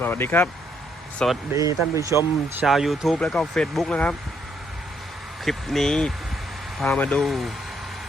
สวัสดีครับ สวัสดีท่านผู้ชมชาว YouTube แล้วก็ Facebook นะครับ คลิปนี้พามาดู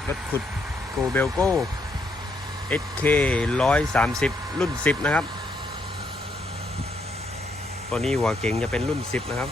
รถขุดโกเบลโก้ SK 130 รุ่น 10 นะครับ ตัวนี้หัวเก่งจะเป็นรุ่น 10 นะครับ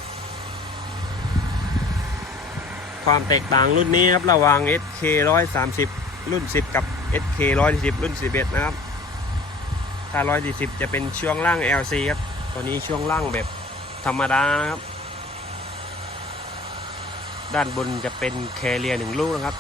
ความแตกต่างรุ่นนี้ครับระหว่าง SK 130 รุ่น 10 กับ SK 110 รุ่น 11 นะครับา140 จะเป็นช่วงล่าง LC ครับ ตัวนี้ช่วงล่างแบบธรรมดานะครับ ด้านบนจะเป็นแคเรียหนึ่งลูกนะครับ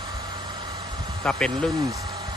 ถ้าเป็นรุ่น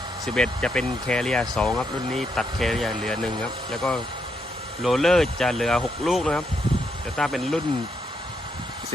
11 จะเป็นแคเรีย2ครับ รุ่นนี้ตัดแคเรียเหลือหนึ่งครับ แล้วก็โรเลอร์จะเหลือ 6 ลูกนะครับ แต่ถ้าเป็นรุ่น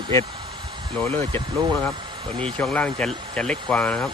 11 โรเลอร์ 7 ลูกนะครับ ตัวนี้ช่วงล่างจะจะเล็กกว่านะครับ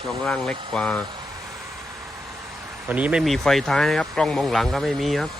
ช่วงล่างเล็กกว่า วนี้ไม่มีไฟท้ายนะครับ กล้องมองหลังก็ไม่มีครับ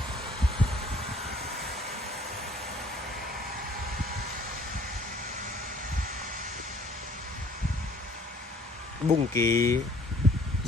บุ้งกี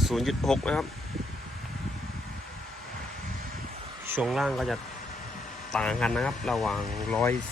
0.6 นะครับ ช่วงล่างก็จะต่างกันนะครับ ระหว่าง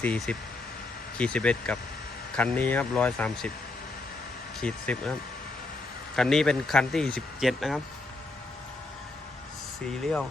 140ขีด11 กับคันนี้ครับ130ขีด10นะครับ คันนี้เป็นคันที่ 17 นะครับ ซีเรียล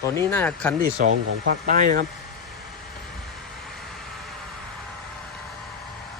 ตัวนี้น่าจะคันที่สองของภาคใต้นะครับ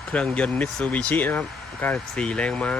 เครื่องยนต์มิตซูบิชินะครับ 94 แรงม้า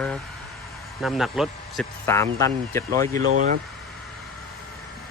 น้ำหนักรถ 13 ตัน 700 กิโลนะครับ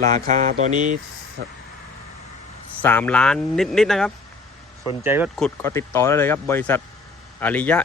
ราคาตัวนี้ 3 ล้านนิดๆนะครับ สนใจรถขุดก็ติดต่อได้เลยครับ บริษัทอาริยะ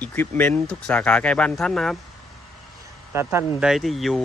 อุปกรณ์ทุกสาขาใกล้บ้านท่านนะครับ ถ้าท่านใดที่อยู่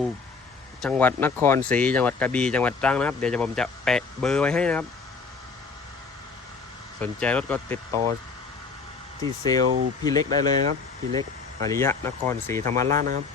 จังหวัดนครศรีจังหวัดกระบี่จังหวัดตรังนะครับ เดี๋ยวจะผมจะแปะเบอร์ไว้ให้นะครับ สนใจรถก็ติดต่อที่เซลล์พี่เล็กได้เลยครับ พี่เล็กอริยะนครศรีธรรมราชนะครับ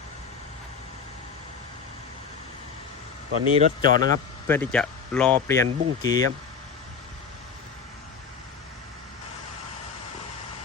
ตอนนี้รถจอดนะครับ เพื่อที่จะรอเปลี่ยนบุ้งกีครับ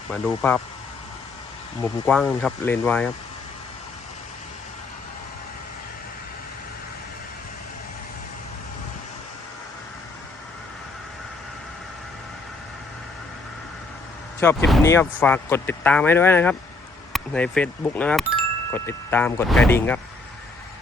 มาดูภาพ มุมกว้างครับ เลนวายครับชอบคลิปนี้ครับฝากกดติดตามให้ด้วยนะครับ ใน Facebook นะครับ กดติดตามกดกระดิ่งครับ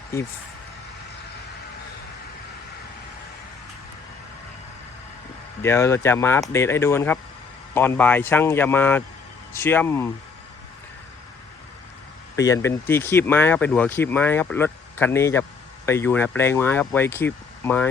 ที่เดี๋ยวเราจะมาอัปเดตให้ดูกันครับ ตอนบ่ายช่างจะมาเชื่อม เปลี่ยนเป็นที่คีบไม้ครับเป็นหัวคีบไม้ครับรถคันนี้จะไปอยู่ในแปลงไม้ครับไว้คีบไม้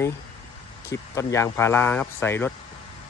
คีบต้นยางพาราครับใส่รถ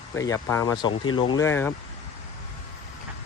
เพื่ออย่าพามาส่งที่โรงเรื่อยนะครับ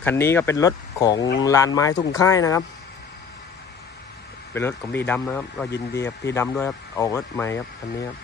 คันนี้ก็เป็นรถของลานไม้ทุ่งค่ายนะครับ เป็นรถของพี่ดำนะครับ ก็ยินดีกับพี่ดำด้วยครับออกรถใหม่ครับคันนี้ครับ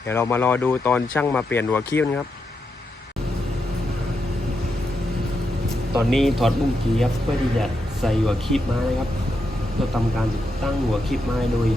เดี๋ยวเรามารอดูตอนช่างมาเปลี่ยนหัวคีบนะครับ ตอนนี้ถอดบุ้งเกียบเพื่อที่จะใส่หัวคีบไม้นะครับเราทำการติดตั้งหัวคีบไม้โดย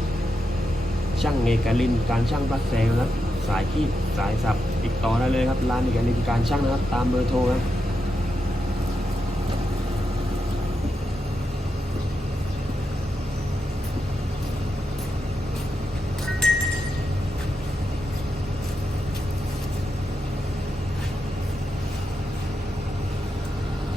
ช่างเอกลินการช่างพลัดแซงนะครับสายคีบสายสับติดต่อได้เลยครับร้านเอกลินการช่างนะครับตามเบอร์โทรครับ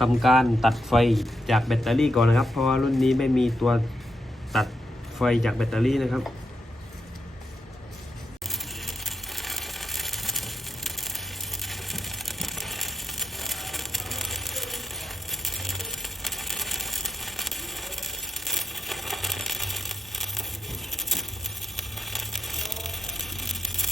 ทำการตัดไฟจากแบตเตอรี่ก่อนนะครับ เพราะว่ารุ่นนี้ไม่มีตัวตัดไฟจากแบตเตอรี่นะครับ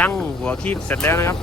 ตั้งหัวคีบเสร็จแล้วนะครับ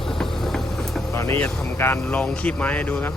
ตอนนี้จะทำการลองคีบไม้ให้ดูครับ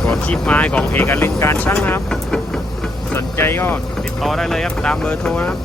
หัวคีบไม้ของเอกลินการช่างนะครับ สนใจก็ติดต่อได้เลยครับตามเบอร์โทรนะครับ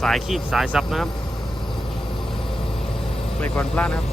สายคีบสายซับนะครับ ไม่ควรพลาดนะครับ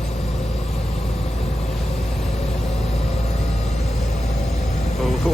โอ้โห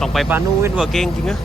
ต้องไปปานูเว้นว่าเก่งจริงนะ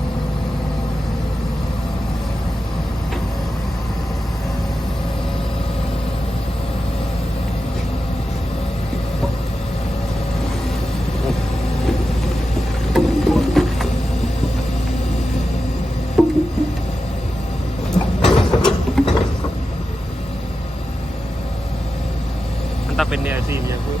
มันต้องเป็นเนี่ยสิมนยังพูด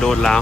โดนแล้ว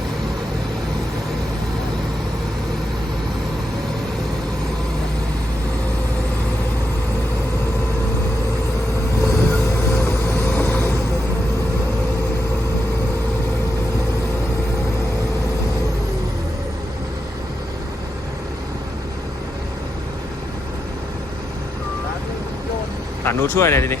ตานูช่วยเลยทีนี้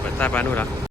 เปิดใต้ปลานูแล้ว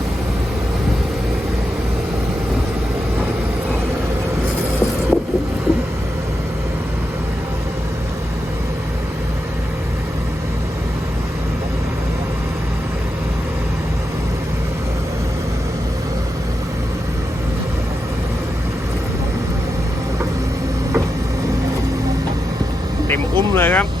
อุ้มเลยครับ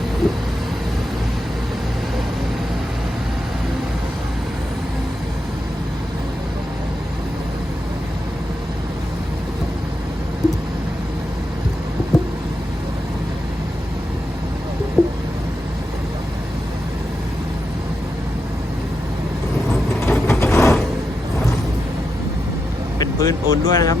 พื้นปูนด้วยนะครับ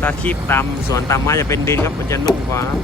ถ้าคีบตามสวนตามมาจะเป็นดินครับมันจะนุ่มกว่าครับ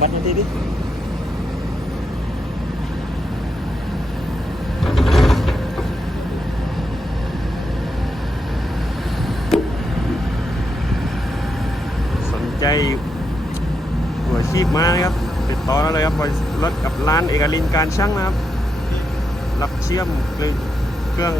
วัดนาทีดิสนใจหัวชีพมานะครับ ติดต่อได้เลยครับบริษัทรถกับร้านเอกลินการช่างนะครับ รับเชื่อมเครื่อง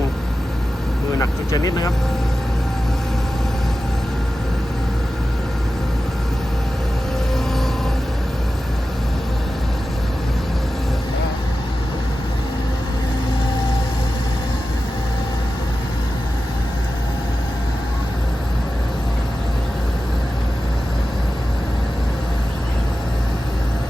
มือหนักทุกชนิดนะครับ